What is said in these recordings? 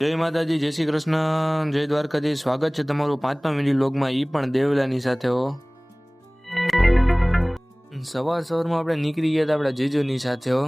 જય માતાજી જય શ્રી કૃષ્ણ જય દ્વારકાજી સ્વાગત છે તમારું પાંચમા મિનિટ લોગમાં એ પણ દેવલાની સાથે હો. સવાર સવારમાં આપણે નીકળી ગયા હતા આપણા જીજુની સાથે હો.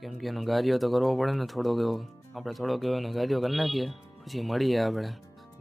કેમ કે એનો ગાડીઓ તો કરવો પડે ને થોડોક એવો. આપણે થોડોક એવો એનો ગાડીઓ કરી નાખીએ પછી મળીએ આપણે.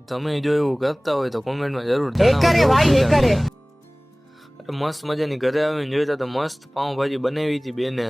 તમે જો એવું કરતા હોય તો કોમેન્ટમાં જરૂર અરે મસ્ત મજાની ઘરે આવીને જોઈતા તો મસ્ત પાઉંભાજી બનાવી હતી બેને.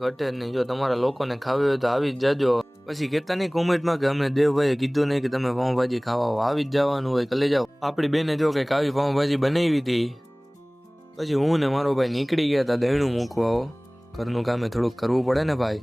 ઘટે જ નહીં. જો તમારા લોકોને ખાવી હોય તો આવી જ જાજો. પછી કેતાની કોમેન્ટમાં કે અમને દેવભાઈએ કીધું નહીં કે તમે પાઉંભાજી ખાવા આવો જ જવાનું હોય, કલે જાઓ. આપણી બેને જો કંઈક આવી પાઉંભાજી બનાવી હતી. પછી હું ને મારો ભાઈ નીકળી ગયા હતા દહીણું મૂકવા ઘરનું કામે થોડુંક કરવું પડે ને ભાઈ.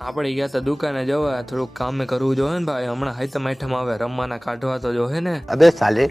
આપણે ગયા હતા દુકાને જવા, થોડુંક કામે કરવું જોઈએ ને ભાઈ. હમણાં હાઈતમ આઈટમ આવે, રમવાના કાઢવા તો જોહે ને. અબે સાલે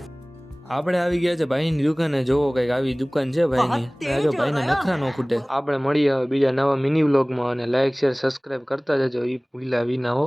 આપણે આવી ગયા છે ભાઈની દુકાને જોવો કંઈક આવી દુકાન છે ભાઈની. આ જો ભાઈને નખરા નો ખૂટે. આપણે મળીએ હવે બીજા નવા મિની વ્લોગમાં અને લાઈક શેર સબસ્ક્રાઇબ કરતા જજો એ ભૂલા વિના હો.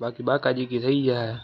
બાકી બાકાજી કી થઈ જાય